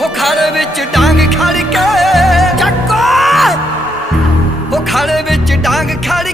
ਹੋ ਵਿੱਚ ਡਾਂਗ ਖੜ ਕੇ ਚੱਕੋ! ਹੋ ਖੜੇ ਵਿੱਚ ਡਾਂਗ ਖੜ